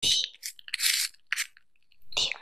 听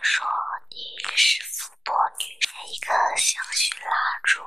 说你是富婆女人一个香薰蜡烛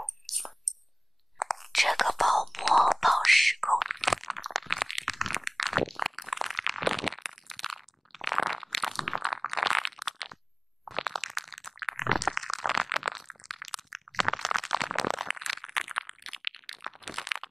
这个泡沫保湿功能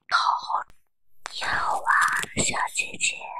好好你好啊小姐姐。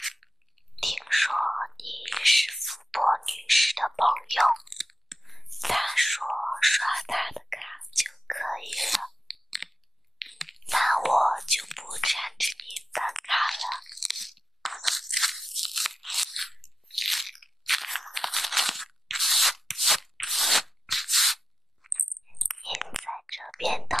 变大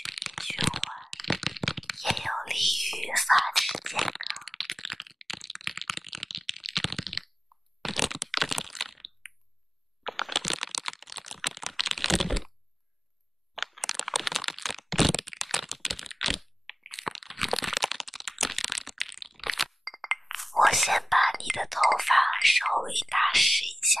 给大试一下。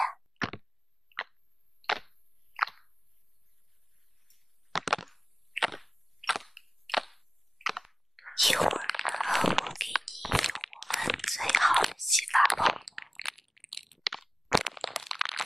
一会儿呢，我给你用我们最好的洗发泡，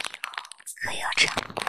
以后可要常样。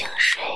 清水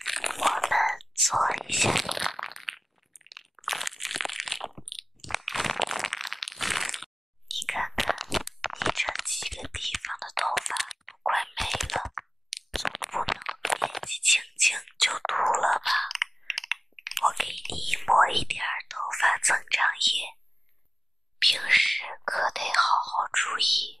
可得好好注意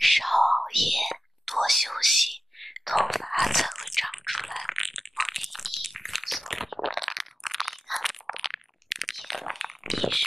少熬夜多休息头发才会长出来。我给你送一个按摩因为你是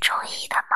中意的。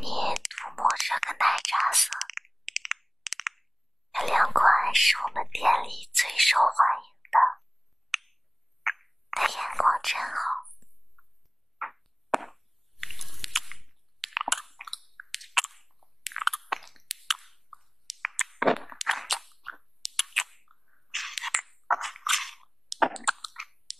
你涂抹这个奶茶色，这两款是我们店里最受欢迎。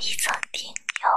一层定釉，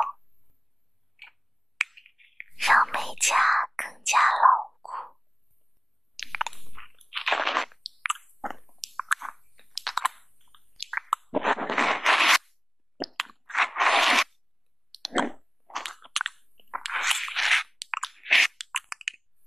让美甲更加牢固。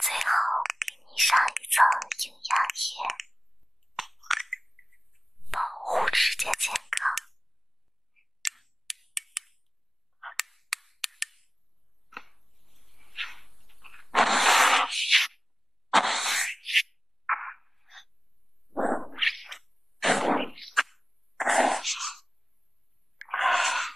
最后给你上一层营养液。